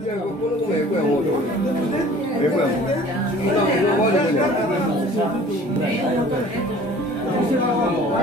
いや、この子もえ子やもう。も。こ。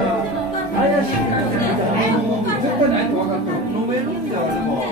怪しい。絶対と分かって。飲めるん、も。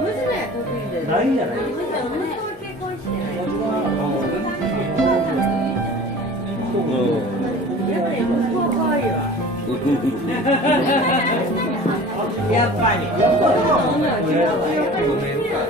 娘で。ないんじゃない。は結婚してない。息子可愛いわ。やっぱり。ごめんか。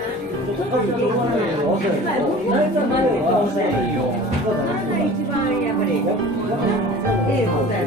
一番やっぱり。っえ、そうっよ。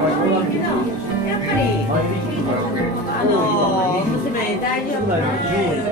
やっぱりあか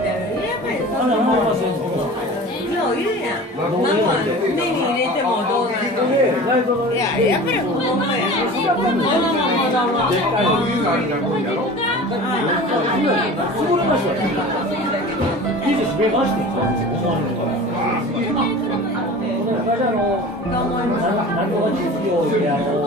てやっぱりう。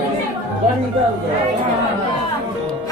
あ、はい。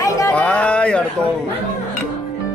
ありがとうい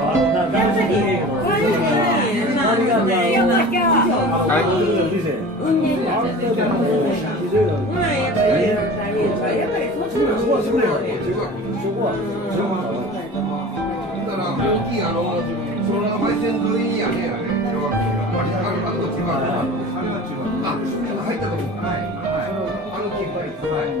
あそい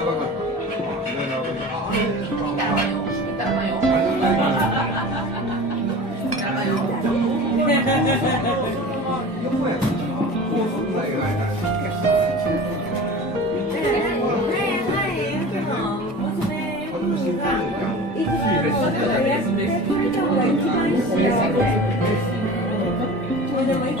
Bueno,